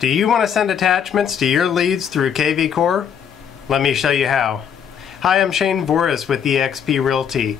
Do you want to send attachments to your leads through KV Core? Let me show you how. Hi, I'm Shayne Voris with eXp Realty.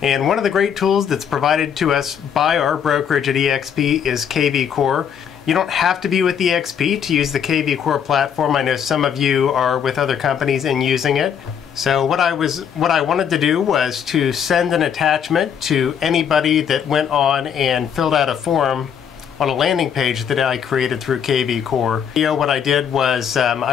And one of the great tools that's provided to us by our brokerage at eXp is KV Core. You don't have to be with eXp to use the KV Core platform. I know some of you are with other companies and using it. So what I was what I wanted to do was to send an attachment to anybody that went on and filled out a form on a landing page that I created through KV Core. You know, what I did was um, I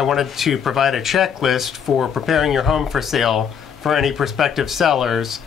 wanted to provide a checklist for preparing your home for sale for any prospective sellers.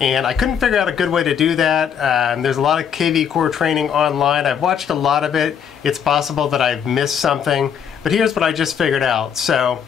And I couldn't figure out a good way to do that. Um, there's a lot of KV Core training online. I've watched a lot of it. It's possible that I've missed something, but here's what I just figured out. So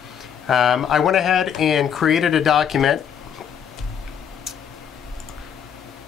um, I went ahead and created a document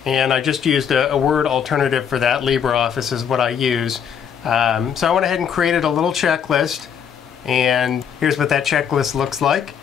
and I just used a, a, Word alternative for that. LibreOffice is what I use. Um, so I went ahead and created a little checklist, and here's what that checklist looks like.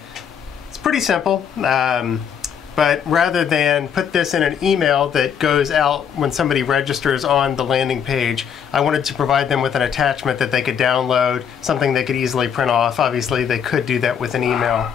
It's pretty simple, um, but rather than put this in an email that goes out when somebody registers on the landing page, I wanted to provide them with an attachment that they could download, something they could easily print off. Obviously, they could do that with an email.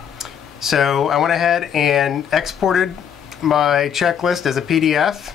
So I went ahead and exported my checklist as a PDF.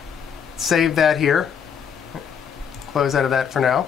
Save that here. Close out of that for now.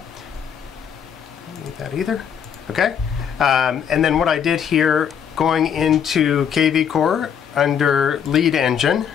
Need that either. Okay. Um, and then what I did here, going into KV Core under Lead Engine,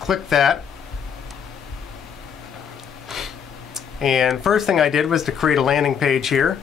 click that. And first thing I did was to create a landing page here.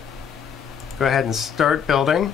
Go ahead and start building.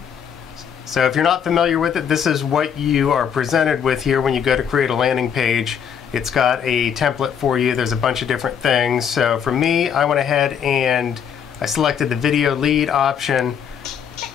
So if you're not familiar with it, this is what you are presented with here when you go to create a landing page. It's got a template for you. There's a bunch of different things. So for me, I went ahead and I selected the video lead option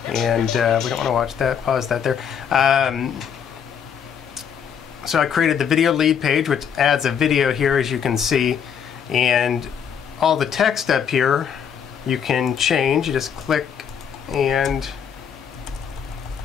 and uh, we don't want to watch that, pause that there. Um, so I created the video lead page, which adds a video here, as you can see, and all the text up here you can change. You just click and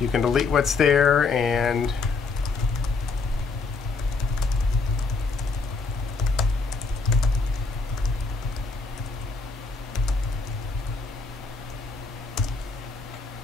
you can delete what's there and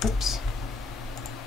Oops.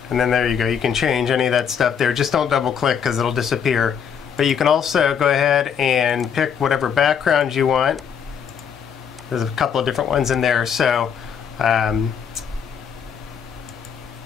And then there you go. You can change any of that stuff there. Just don't double click because it'll disappear. But you can also go ahead and pick whatever background you want. There's a couple of different ones in there. So um,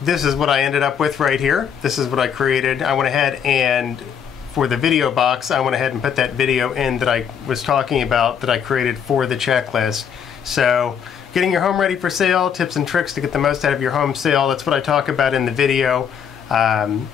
this is what I ended up with right here. This is what I created. I went ahead and for the video box, I went ahead and put that video in that I was talking about that I created for the checklist. So getting your home ready for sale, tips and tricks to get the most out of your home sale. That's what I talk about in the video. Um,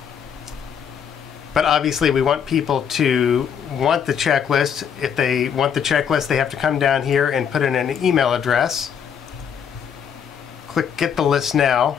but obviously we want people to want the checklist. If they want the checklist, they have to come down here and put in an email address. Click get the list now.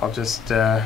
I'll just uh,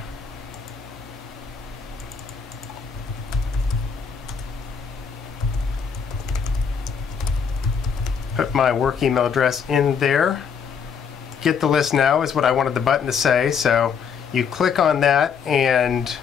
put my work email address in there. Get the list now is what I wanted the button to say. So you click on that and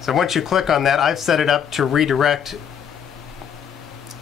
So once you click on that, I've set it up to redirect.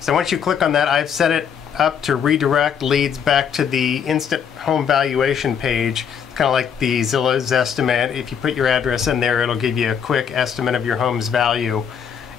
So once you click on that, I've set it up to redirect leads back to the instant home valuation page. kind of like the Zillow Zestimate. If you put your address in there, it'll give you a quick estimate of your home's value.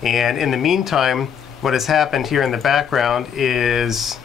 And in the meantime, what has happened here in the background is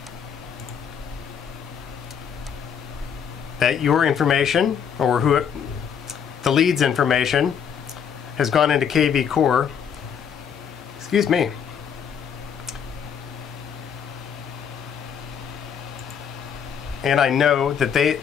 that your information, or who the leads information, has gone into KV Core. Excuse me. And I know that they,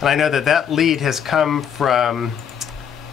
and I know that that lead has come from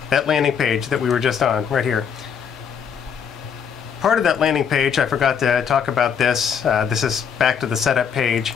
that landing page that we were just on right here. Part of that landing page, I forgot to talk about this. Uh, this is back to the setup page.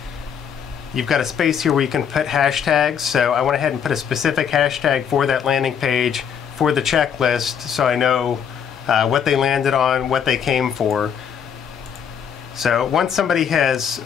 You've got a space here where you can put hashtags. So I went ahead and put a specific hashtag for that landing page for the checklist so I know uh, what they landed on, what they came for. So once somebody has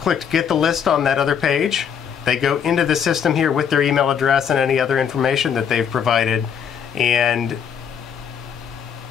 clicked get the list on that other page. They go into the system here with their email address and any other information that they've provided. And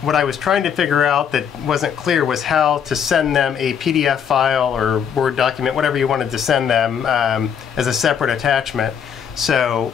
what I was trying to figure out that wasn't clear was how to send them a PDF file or Word document, whatever you wanted to send them um, as a separate attachment. So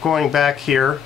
going back here,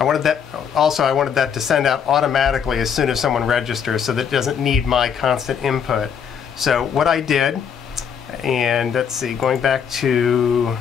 I wanted that, also I wanted that to send out automatically as soon as someone registers so that it doesn't need my constant input. So what I did, and let's see, going back to,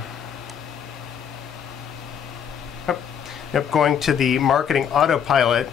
yep, going to the marketing autopilot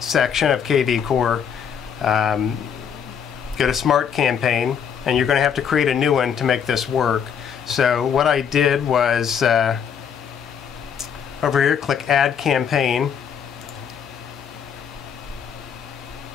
section of KV Core, um, go to Smart Campaign, and you're going to have to create a new one to make this work. So what I did was uh, over here, click Add Campaign.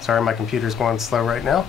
Sorry, my computer's going slow right now.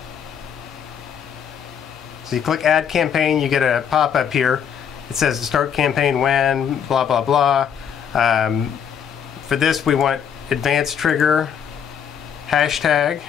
So you click Add Campaign, you get a pop-up here. It says start campaign when, blah, blah, blah. Um, for this, we want advanced trigger, hashtag,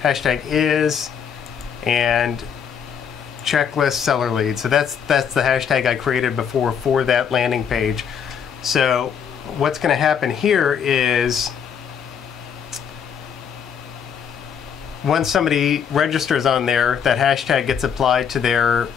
hashtag is, and checklist seller lead. So that's that's the hashtag I created before for that landing page. So what's going to happen here is when somebody registers on there, that hashtag gets applied to their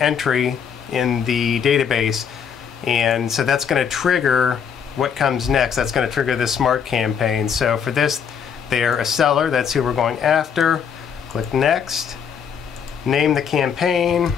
entry in the database. And so that's going to trigger what comes next. That's going to trigger the smart campaign. So for this, they're a seller. That's who we're going after. Click next. Name the campaign.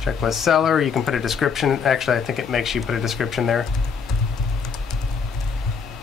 Checklist seller. You can put a description. Actually, I think it makes you put a description there.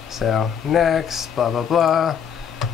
So next, blah, blah, blah.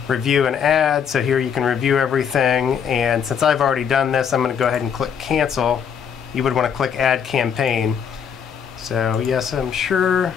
Review and add. So here you can review everything. And since I've already done this, I'm going to go ahead and click cancel. You would want to click add campaign. So yes, I'm sure.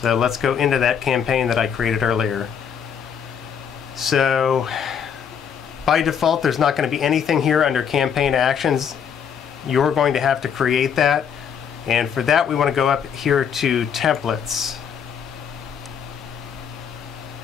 So let's go into that campaign that I created earlier. So by default, there's not going to be anything here under campaign actions. You're going to have to create that. And for that, we want to go up here to templates.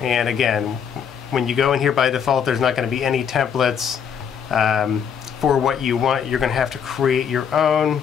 And again, when you go in here by default, there's not going to be any templates um, for what you want. You're going to have to create your own.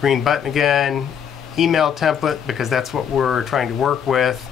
Green button again, email template because that's what we're trying to work with.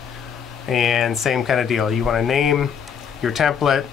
And same kind of deal. You want to name your template.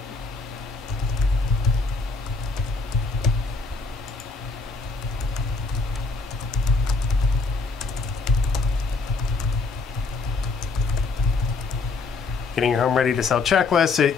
Getting your home ready to sell checklist. It,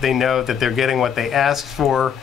they know that they're getting what they asked for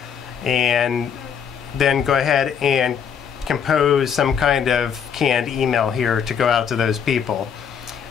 and then go ahead and compose some kind of canned email here to go out to those people.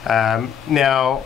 Um, now,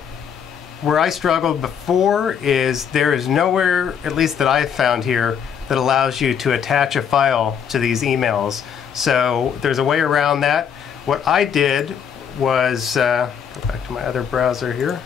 where I struggled before is there is nowhere, at least that I've found here, that allows you to attach a file to these emails. So there's a way around that. What I did was, uh, go back to my other browser here.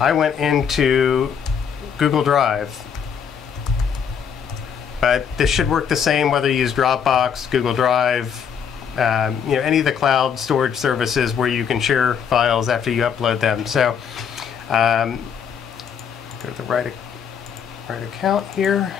I went into Google Drive but this should work the same whether you use Dropbox, Google Drive, um, you know, any of the cloud storage services where you can share files after you upload them. So um, go to the right, right account here.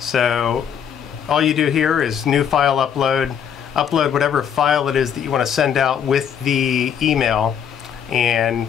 So all you do here is new file upload, upload whatever file it is that you want to send out with the email and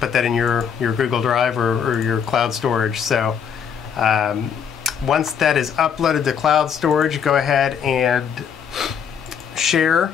put that in your, your Google Drive or, or your cloud storage. So um, once that is uploaded to cloud storage, go ahead and share.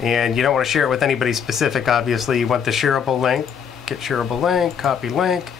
And you don't want to share it with anybody specific, obviously. You want the shareable link. Get shareable link, copy link.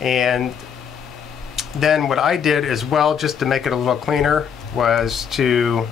And then what I did as well, just to make it a little cleaner, was to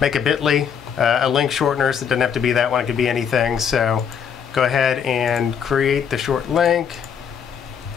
make a bit.ly uh, a link shortener, so it doesn't have to be that one, it could be anything. So go ahead and create the short link,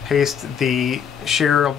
paste the share,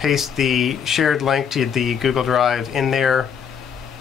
paste the shared link to the Google Drive in there.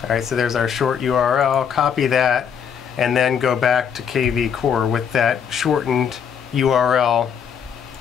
All right, so there's our short URL, copy that, and then go back to KV Core with that shortened URL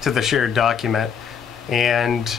to the shared document. And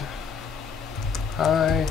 I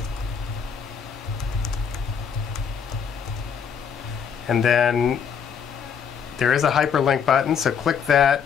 And then there is a hyperlink button, so click that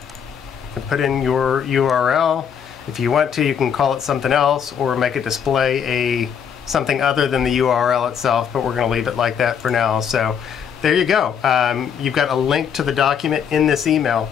and put in your URL. If you want to, you can call it something else or make it display a something other than the URL itself, but we're going to leave it like that for now. So there you go. Um, you've got a link to the document in this email.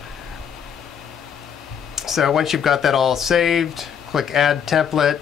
So once you've got that all saved, click Add Template,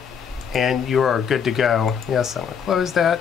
and you are good to go. Yes, I'm to close that.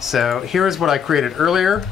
So here is what I created earlier.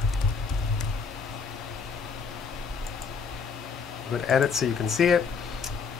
Go to edit so you can see it.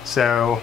So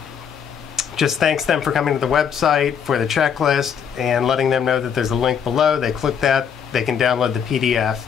just thanks them for coming to the website for the checklist and letting them know that there's a link below. They click that, they can download the PDF.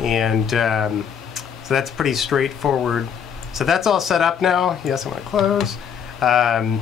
And um, so that's pretty straightforward. So that's all set up now. Yes, I'm to close. Um,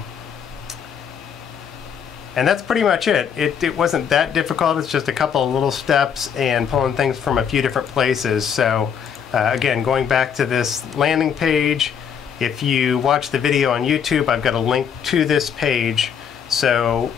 and that's pretty much it. it. It wasn't that difficult. It's just a couple of little steps and pulling things from a few different places. So uh, again, going back to this landing page, if you watch the video on YouTube, I've got a link to this page. So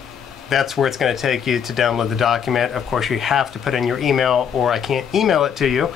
that's where it's going to take you to download the document. Of course, you have to put in your email or I can't email it to you,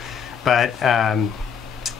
but um,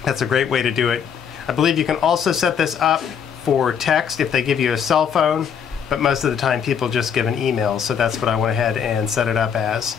that's a great way to do it. I believe you can also set this up for text if they give you a cell phone, but most of the time people just give an email, so that's what I went ahead and set it up as.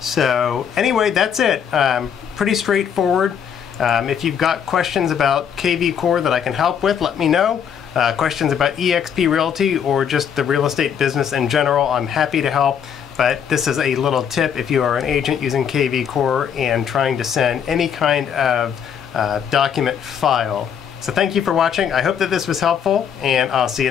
So anyway, that's it. Um, pretty straightforward. Um, if you've got questions about KV Core that I can help with, let me know. Uh, questions about eXp Realty or just the real estate business in general, I'm happy to help. But this is a little tip if you are an agent using KV Core and trying to send any kind of uh, document file. So thank you for watching. I hope that this was helpful, and I'll see you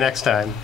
next time.